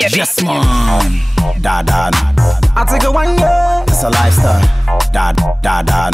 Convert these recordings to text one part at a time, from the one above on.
Yes, man. Da da. I take a one year. It's a lifestyle. Da da da.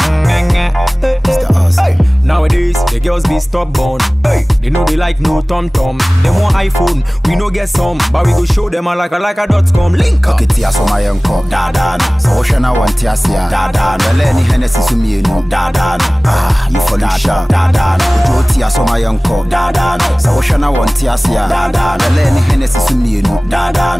It's the us. Hey. Nowadays, the girls be stubborn. Hey. They know they like no tom tom. They want iPhone, we no get some, but we go show them a like a like a dot com. Link. Okay, tia so my uncle. Da da. So na want tia sia. Da da. Bele Hennessy su mienu. Da da. Ah, you follow sha. Da da. Jo tia so my uncle. Da da. So na want tia sia. Da da. Bele Hennessy su mienu. Da da.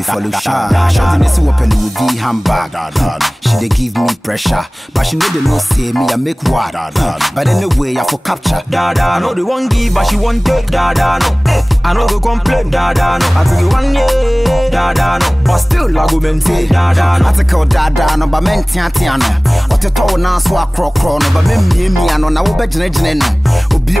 You follow sha. Shawty me see what Louis V handbag. Da da. She dey give me pressure, but she know they no say me I make what. Da da. But anyway, I for capture. Da da no, they want give, but she want take. Da da no, eh. I no go complain. Da da no, I take it one year. Da da no, but still I go maintain. Da da no. article dada no ba mɛnteatea no ɔtetɔ wo nan so akorɔkorɔ no ba mɛmmiamia no na wobɛgyinagyina no obie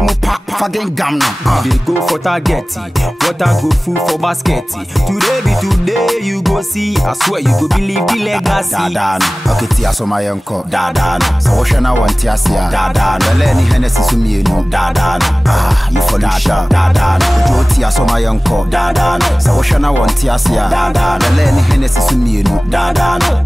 mu pa fa gengam no Ah. They go for target, water go full for basket. Today be today, you go see. I swear you go believe the legacy. daadaa no ɔketia so ma yɛnkɔ daadaa no sɛ wohwɛ na wɔnte ase a daadaa no bɛlɛ ne hɛnɛsi so mmienu daadaa no Ah, yifɔluhyɛ daadaa no ogye wotia so ma yɛnkɔ daadaa sɛ wohwɛ na wɔnte ase a daadaa bɛlɛ ne hɛnɛsi so mmienu daadaa no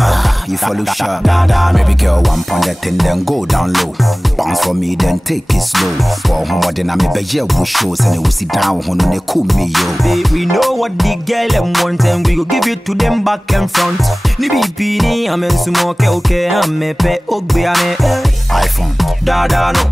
yifɔluhyɛ ah, daadaa no baby girl one pound that thing then go down low. Bounce for me then take it slow. Bɔ ho mmɔden na mebɛyɛ wo show. Sɛne wosi down wo ho no ne kum me yo. We know what the girl them want and we go give it to them back and front. Ni BP ni ame sumo ke oke ame pe oh, ogbe ame. Eh. iphone. Da da no,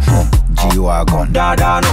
g-wagon da da no,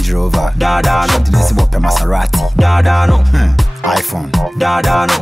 range rover da da no, Shot lesi wɔpɛ maserati da da no, Hmm, iphone da da no,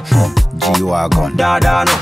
g-wagon da da no,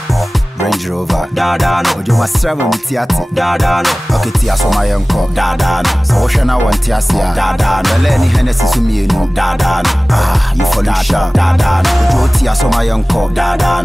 range rover da da no, odwo masrɛ ma meti ate da da no. ɔketia so ma yɛnkɔ daadaa no sɛ wohwɛ na wɔnte ase a daadaa no bɛlɛ ne hɛnɛsi so mmienu daadaa no Ah, yifɔluhyɛ daadaa no odwo wotia so ma yɛnkɔ daadaa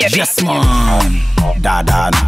Yes, man. Daadaa no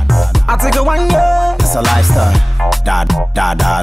I take a one year. It's a lifestyle. Da da da.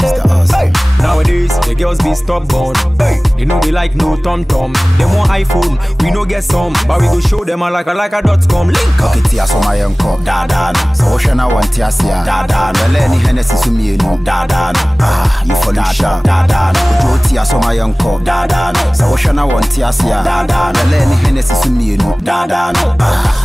It's the us. Hey. Nowadays, the girls be stubborn. Hey. They know they like no tom tom. They want iPhone, we no get some, but we go show them a like a like a dot com. Link up. Ɔketia so ma yɛnkɔ daadaa no. Sɛ wohwɛ na wɔnte ase a daadaa no. Bɛlɛ ne hɛnɛsi so mmienu daadaa no. Ah, yifɔluhyɛ daadaa no. Odwo wotia so ma yɛnkɔ daadaa no. Sɛ wohwɛ na wɔnte ase a daadaa no. Bɛlɛ ne hɛnɛsi so mmienu daadaa no. Ah,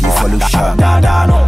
yifɔluhyɛ daadaa no